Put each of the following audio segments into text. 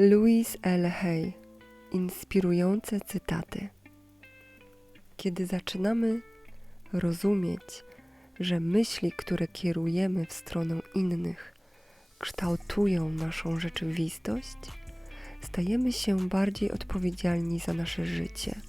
Louis L. Hay Inspirujące cytaty. Kiedy zaczynamy rozumieć, że myśli, które kierujemy w stronę innych, kształtują naszą rzeczywistość, stajemy się bardziej odpowiedzialni za nasze życie.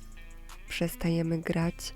Przestajemy grać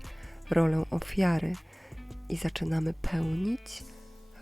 rolę ofiary i zaczynamy pełnić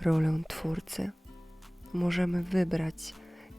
rolę twórcy. Możemy wybrać,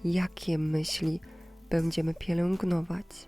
jakie myśli będziemy pielęgnować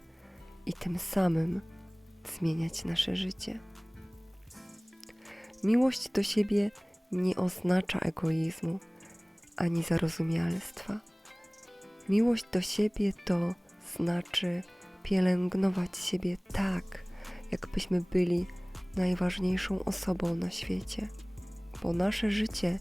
i tym samym zmieniać nasze życie. Miłość do siebie nie oznacza egoizmu ani zarozumialstwa. Miłość do siebie to znaczy pielęgnować siebie tak, jakbyśmy byli najważniejszą osobą na świecie, bo nasze życie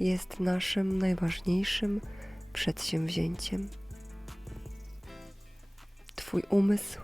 jest naszym najważniejszym przedsięwzięciem. Twój umysł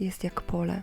jest jak pole,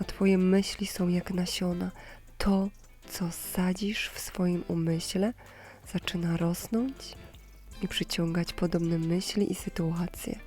a Twoje myśli są jak nasiona. To, co sadzisz w swoim umyśle, zaczyna rosnąć i przyciągać podobne myśli i sytuacje.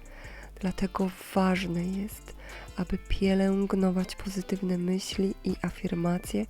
Dlatego ważne jest, aby pielęgnować pozytywne myśli i afirmacje,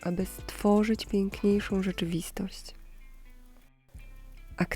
aby stworzyć piękniejszą rzeczywistość.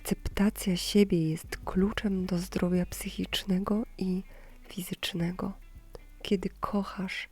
Akceptacja siebie jest kluczem do zdrowia psychicznego i fizycznego. Kiedy kochasz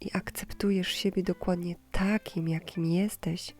i akceptujesz siebie dokładnie takim, jakim jesteś,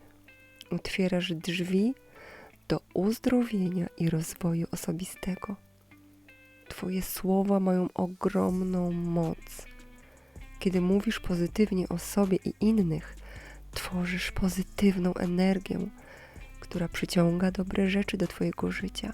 otwierasz drzwi do uzdrowienia i rozwoju osobistego. Twoje słowa mają ogromną moc. Kiedy mówisz pozytywnie o sobie i innych, tworzysz pozytywną energię, która przyciąga dobre rzeczy do Twojego życia.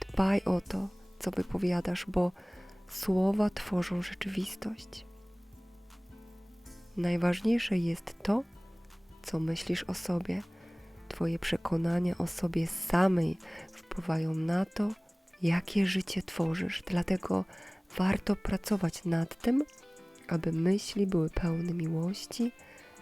Dbaj o to, co wypowiadasz, bo słowa tworzą rzeczywistość. Najważniejsze jest to, co myślisz o sobie. Twoje przekonania o sobie samej wpływają na to, jakie życie tworzysz. Dlatego warto pracować nad tym, aby myśli były pełne miłości,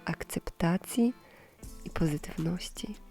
akceptacji i pozytywności.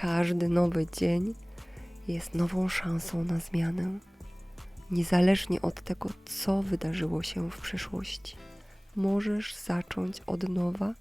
Każdy nowy dzień jest nową szansą na zmianę, niezależnie od tego, co wydarzyło się w przeszłości. Możesz zacząć od nowa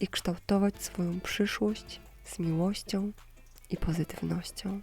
i kształtować swoją przyszłość z miłością i pozytywnością.